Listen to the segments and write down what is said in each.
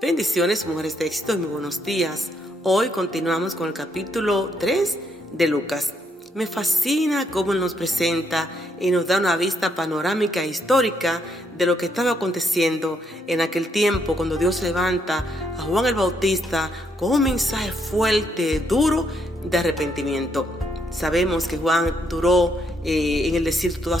Bendiciones, mujeres de éxito muy buenos días. Hoy continuamos con el capítulo 3 de Lucas. Me fascina cómo nos presenta y nos da una vista panorámica e histórica de lo que estaba aconteciendo en aquel tiempo cuando Dios levanta a Juan el Bautista con un mensaje fuerte, duro de arrepentimiento. Sabemos que Juan duró eh, en el desierto toda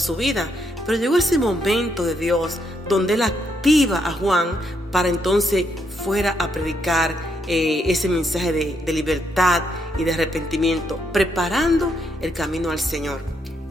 su vida, pero llegó ese momento de Dios donde Él activa a Juan para entonces fuera a predicar eh, ese mensaje de, libertad y de arrepentimiento, preparando el camino al Señor.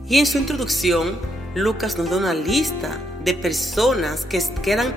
Y en su introducción, Lucas nos da una lista de personas que, que eran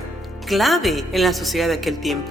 clave en la sociedad de aquel tiempo,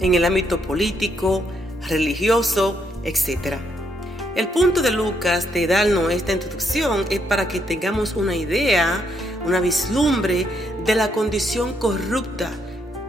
en el ámbito político, religioso, etc. El punto de Lucas de darnos esta introducción es para que tengamos una idea, una vislumbre de la condición corrupta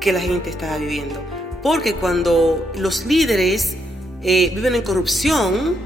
que la gente estaba viviendo. Porque cuando los líderes eh, viven en corrupción,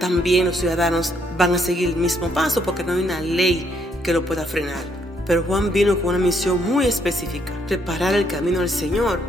también los ciudadanos van a seguir el mismo paso porque no hay una ley que lo pueda frenar. Pero Juan vino con una misión muy específica, preparar el camino al Señor.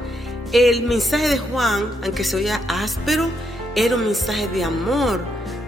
El mensaje de Juan, aunque se oía áspero, era un mensaje de amor,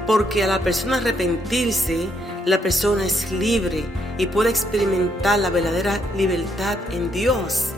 porque a la persona arrepentirse, la persona es libre y puede experimentar la verdadera libertad en Dios.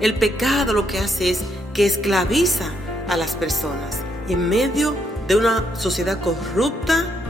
El pecado lo que hace es que esclaviza a las personas. En medio de una sociedad corrupta,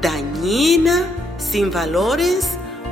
dañina, sin valores,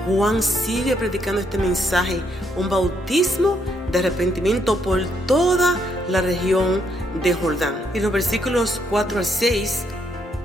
Juan sigue predicando este mensaje, un bautismo de arrepentimiento por toda la región de Jordán. Y los versículos 4 al 6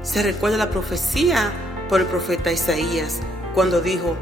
se recuerda la profecía por el profeta Isaías, cuando dijo,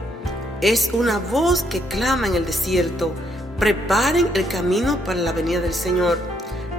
es una voz que clama en el desierto, Preparen el camino para la venida del Señor.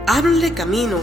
Háblenle camino.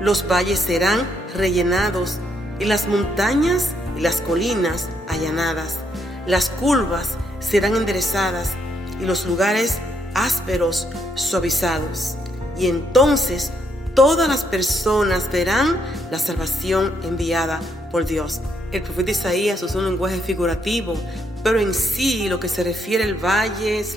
Los valles serán rellenados y las montañas y las colinas allanadas. Las curvas serán enderezadas y los lugares ásperos suavizados. Y entonces todas las personas verán la salvación enviada por Dios. El profeta Isaías usó un lenguaje figurativo, pero en sí lo que se refiere al valles,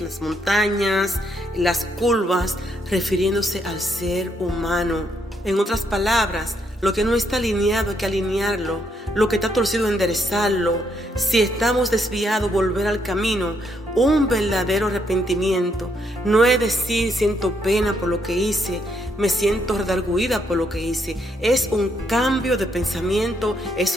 las montañas, las curvas, refiriéndose al ser humano. En otras palabras, lo que no está alineado hay que alinearlo. Lo que está torcido, enderezarlo. Si estamos desviados, volver al camino. Un verdadero arrepentimiento. No es decir, siento pena por lo que hice. Me siento redarguida por lo que hice. Es un cambio de pensamiento. Es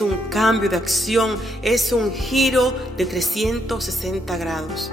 un cambio de acción. Es un giro de 360 grados.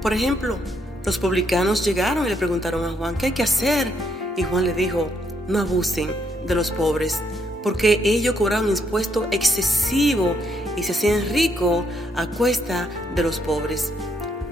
Por ejemplo, los publicanos llegaron y le preguntaron a Juan, ¿qué hay que hacer? Y Juan le dijo, no abusen de los pobres, porque ellos cobraban un impuesto excesivo y se hacían ricos a cuesta de los pobres.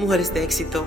Mujeres de éxito,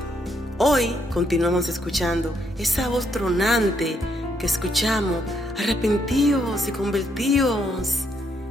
hoy continuamos escuchando esa voz tronante que escuchamos, arrepentidos y convertidos.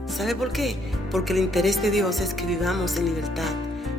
¿Sabe por qué? Porque el interés de Dios es que vivamos en libertad,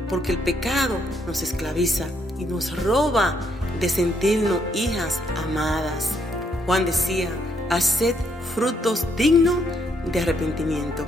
porque el pecado nos esclaviza y nos roba de sentirnos hijas amadas. Juan decía, haced frutos dignos de arrepentimiento.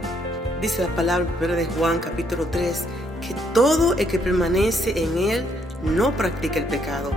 Dice la palabra de Juan capítulo 3, que todo el que permanece en él no practica el pecado.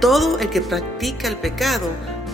Todo el que practica el pecado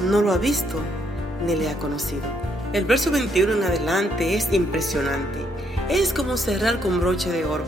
no lo ha visto ni le ha conocido. El verso 21 en adelante es impresionante. Es como cerrar con broche de oro.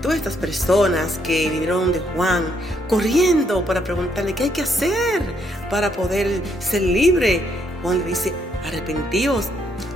Todas estas personas que vinieron de Juan corriendo para preguntarle qué hay que hacer para poder ser libre Juan le dice, arrepentíos,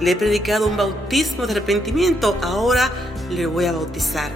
le he predicado un bautismo de arrepentimiento, ahora le voy a bautizar.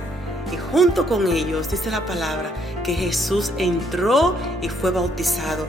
Y junto con ellos dice la palabra que Jesús entró y fue bautizado.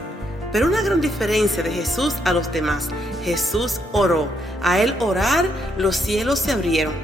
Pero una gran diferencia de Jesús a los demás. Jesús oró. A él orar, los cielos se abrieron.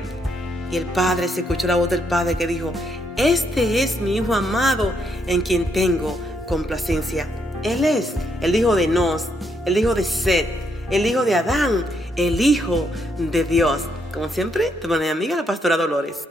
Y el Padre se escuchó la voz del Padre que dijo, este es mi Hijo amado en quien tengo complacencia. Él es el Hijo de Nos, el Hijo de Seth, el hijo de Adán, el hijo de Dios. Como siempre, te pone amiga la pastora Dolores.